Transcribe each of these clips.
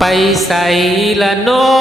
ไปใส่ละน้อ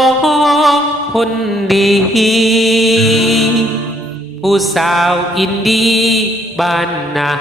งคนดี ผู้สาวอินดีบ้านนา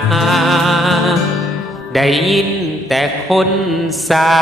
ได้ยินแต่คนสา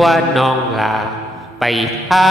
ว่าน้องลาไปทา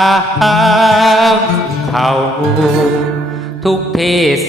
เขาทุกเท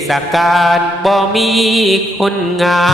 ศกาลบ่มีคนงา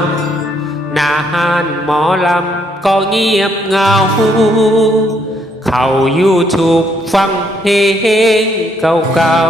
ม นาหานหมอลำ ก็เงียบเงา เขาอยู่ถูกฟังเพลงเก่า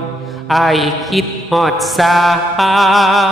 ๆไอคิดฮอดสา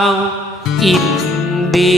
วอินดี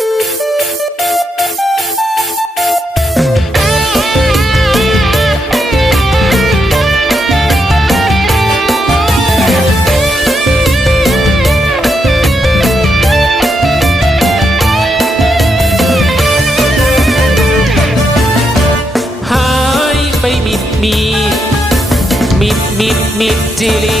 มิดจิลี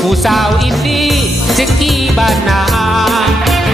ผู้สาวอินดี้จะกี้บ้านนา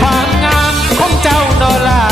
ความงามของเจ้าโนลา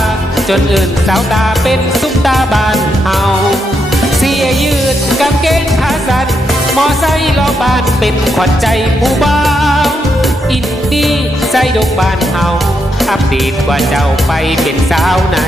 จนอื่นสาวตาเป็นซุปตาบ้านเฮาเสียยืดกางเกงขาสั้นมอไซค์ล้อบ้านเป็นขวัญใจผู้บ่าวอินดี้ใส่ดกบ้านเฮาอัปเดตว่าเจ้าไปเป็นสาวใน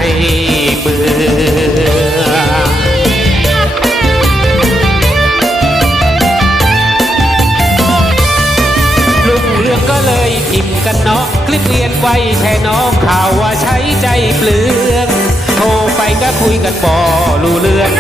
เมือง ก็เลยพิมพ์กันเนาะคลิปเรียนไว้แท่น้องข่าวว่าใช้ใจเปลืองโทรไปก็คุยกันบ่รู้เรื่อง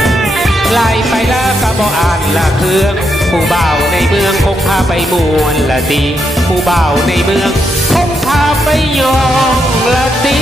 ไล่ไปแล้วก็บ่อ่านละเครื่อง ผู้บ่าวในเมืองคงพาไปมวนละตีผู้บ่าวในเมืองคงพาไปยองละตี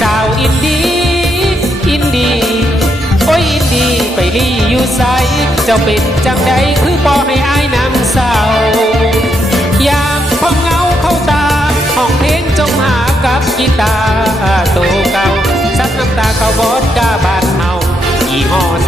สาวอินดีอินดีโอ้ยอินดีไปรีอยู่ไซเจ้าเป็นจังใดคือบ่ให้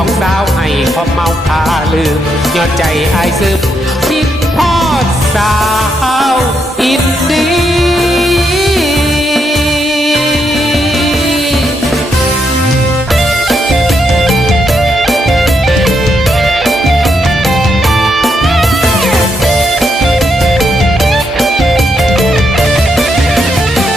องสาวให้พอเมาพาลืมยอดใจอายซึมคิดพอดสา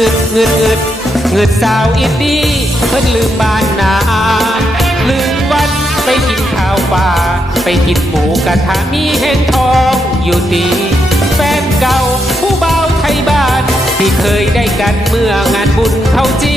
งึดเงึดเงึดเงึดเงึดสาวอินดี้เพิ่นลืมบ้านนาลืมวันไปกินข้าวป่า ไปกินหมูกระทะมีแห้งทองอยู่ตีแฟนเก่าผู้เบาไทยบ้าน ที่เคยได้กันเมื่องานบุญเขาจี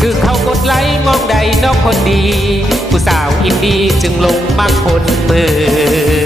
คือเขากดไลค์มองใดนอกคนดี ผู้สาวอินดี้จึงลงมาคนมือ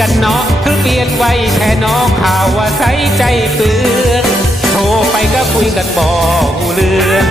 กันเนาะคือเปลี่ยนไว้แค่น้องข่าวว่าใส่ใจเปลืองโทรไปก็คุยกันบอหูเรื่อง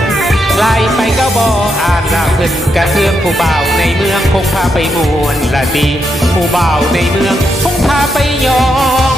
ไล่ไปก็บออ่านละขึ้นกระเทืองผู้บ่าวในเมืองคงพาไปมวนละดีผู้บ่าวในเมืองคงพาไปยอง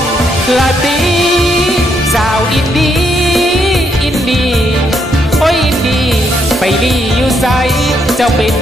ละดีสาวอินดีอินดีโอ้ยอินดีไปดีอยู่ใสเจ้าเป็น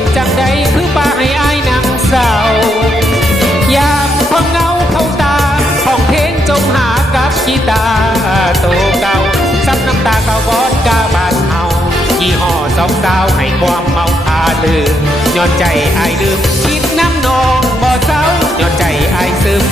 สองสาวให้ความเมาพาลืมย้อนใจอายลืมคิดน้ำนองบ่เศร้าย้อนใจอายซึม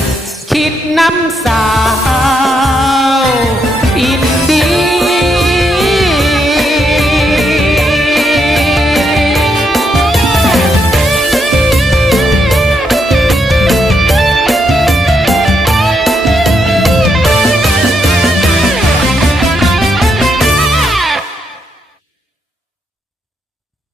คิดน้ำสา